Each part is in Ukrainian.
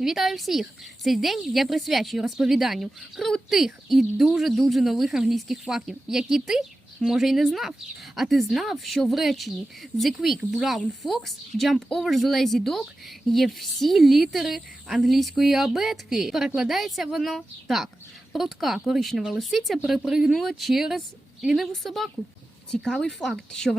Вітаю всіх! Цей день я присвячую розповіданню крутих і дуже-дуже нових англійських фактів, які ти, може, й не знав. А ти знав, що в реченні The Quick Brown Fox Jump Over the Lazy Dog є всі літери англійської абетки. Перекладається воно так: прутка коричнева лисиця перепригнула через ліниву собаку. Цікавий факт, що в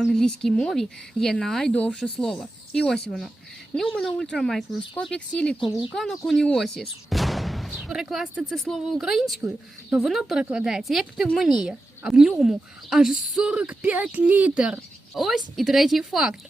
англійській мові є найдовше слово. І ось воно. Newman Ultramicroscopic Silico Vulcano Coniosis. Перекласти це слово українською, то воно перекладається як пневмонія, а в ньому аж 45 літер. Ось і третій факт.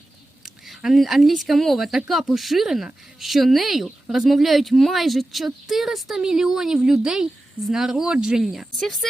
Англійська мова така поширена, що нею розмовляють майже 400 мільйонів людей з народження. Це все.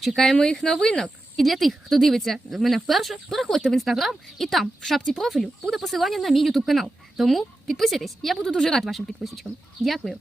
Чекаємо їх новинок. І для тих, хто дивиться мене вперше, переходьте в інстаграм, і там, в шапці профілю, буде посилання на мій ютуб канал. Тому підписуйтесь, я буду дуже рад вашим підписочкам. Дякую.